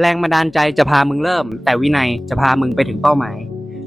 แรงบันดาลใจจะพามึงเริ่ม แต่วินัยจะพามึงไปถึงเป้าหมาย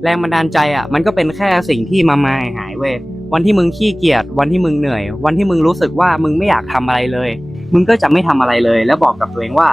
แรงบันดาลใจอะ มันก็เป็นแค่สิ่งที่มามาหายเว้ยวันที่มึงขี้เกียจวันที่มึงเหนื่อย วันที่มึงรู้สึกว่ามึงไม่อยากทำอะไรเลย มึงก็จะไม่ทำอะไรเลย แล้วบอกกับตัวเองว่า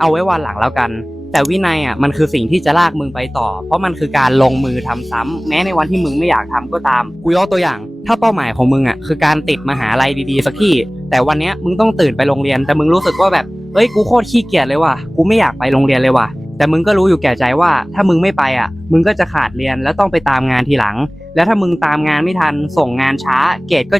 เอาไว้วันหลังแล้วกัน แต่วินัยอะมันคือสิ่งที่จะลากมึงไปต่อ เพราะมันคือการลงมือทำซ้ำแม้ในวันที่มึงไม่อยากทำก็ตามกูยกตัวอย่าง ถ้าเป้าหมายของมึงอะคือการติดมหาลัยดีๆสักที่ แต่วันนี้มึงต้องตื่นไปโรงเรียน แต่มึงรู้สึกว่าแบบ เฮ้ยกูโคตรขี้เกียจเลยว่ะกูไม่อยากไปโรงเรียนเลยว่ะ แต่มึงก็รู้อยู่แก่ใจว่า ถ้ามึงไม่ไปอะ มึงก็จะขาดเรียนแล้วต้องไปตามงานทีหลัง แล้วถ้ามึงตามงานไม่ทันส่งงานช้า เกรดก็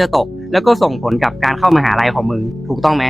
จะตก แล้วก็ส่งผลกับการเข้ามหาลัยของมึงถูกต้องไหม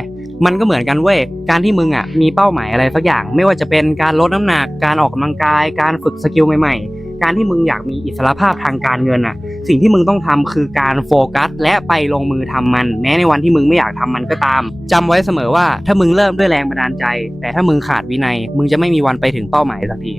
มันก็เหมือนกันเว้ย การที่มึงอะมีเป้าหมายอะไรสักอย่าง ไม่ว่าจะเป็นการลดน้ำหนัก การออกกำลังกาย การฝึกสกิลใหม่ๆ การที่มึงอยากมีอิสรภาพทางการเงินอะ สิ่งที่มึงต้องทำคือการโฟกัส และไปลงมือทำมัน แม้ในวันที่มึงไม่อยากทำมันก็ตามจำไว้เสมอว่าถ้ามึงเริ่มด้วยแรงบันดาลใจ แต่ถ้ามึงขาดวินัย มึงจะไม่มีวันไปถึงเป้าหมายสักที